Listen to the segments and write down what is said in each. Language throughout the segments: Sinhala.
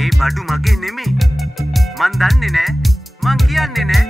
ඒ බඩු මගේ නෙමේ. මන් දන්නේ නෑ. මං කියන්නේ නෑ.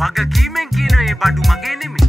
වගකීමෙන් කියන ඒ බඩු මගේ නෙමේ.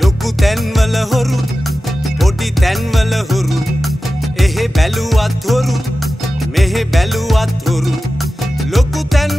ලොකු තැන්වල හොරු පොඩි තැන්වල හොරු. එහෙ බැලුවත් හොරු මෙහෙ බැලුවත් හොරු. ලොකු තැන්වල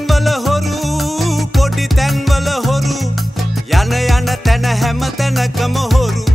තැනකම හොරු.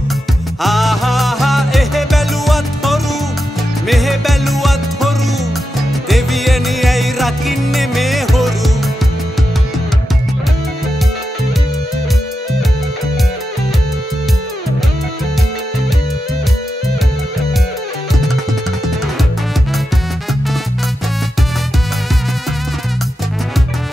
ආහාහා එහෙ බැලුවත් හොරු. මෙහෙ බැලුවත්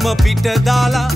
ආගම පිට දාලා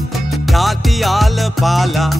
ජාති ආල පාලා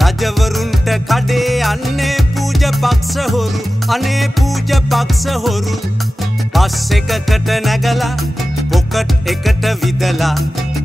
රජවරුන්ට කඩේ අන්නේ පූජ පක්ෂ හොරු අනේ පූජ පක්ෂ හොරු. බස් එකකට නැගලා පොකට් එකට විදලා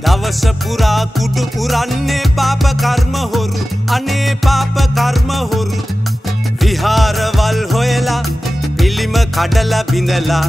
දවස පුරා කුඩු පුරන්නේ පාප කර්ම හොරු අනේ පාප කර්ම හොරු. විහාරවල් හොයලා පිළිම කඩලා බිඳලා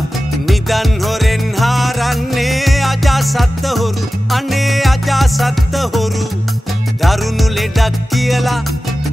නිදන් හොරෙන් දරුණු ලෙඩක් කියලා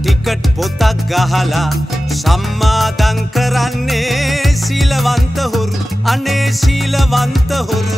ටිකට් පොතක් ගහලා සම්මාදං කරන්නේ සීලවන්ත හොරු අනේ සීලවන්ත හොරු.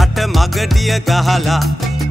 යට මගඩිය ගහලා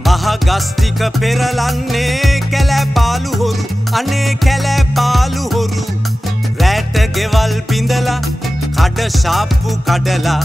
මහගස්තික පෙරලන්නේ කැලෑපාලු හොරු අනේ කැලෑපාලු හොරු. රෑට ගෙවල් පිඳලා කඩ ශාප්පු කඩලා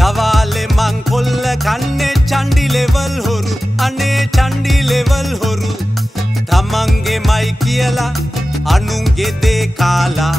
දවාලෙ මංකොල්ල කන්නේ චණ්ඩි ලෙවල් හොරු අනේ චණ්ඩි ලෙවල් හොරු. තමන්ගේ මයි කියලා අනුන්ගේ දේ කාලා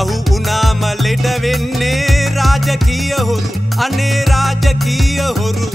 අහු උනාම ලෙඩ වෙන්නේ රාජකීය හොරු අනේ රාජකීය හොරු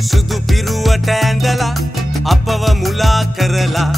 සුදු පිරුවට ඇඳලා අපව මුලා කරලා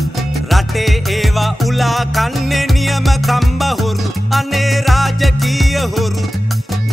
රටේ ඒවා උලා කන්නේ නියම කම්බ හොරු අනේ රාජකීය හොරු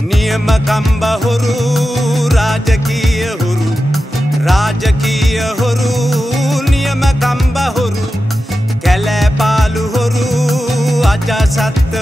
නියම කම්බ හොරු රාජකීය හොරු රාජකීය හොරු නියම කම්බ හොරු කැලෑපාලු හොරු අජාසත්ත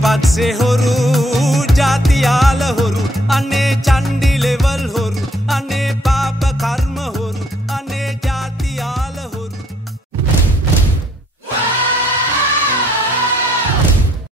හොරු පූජ පක්ෂේ හොරු ජාති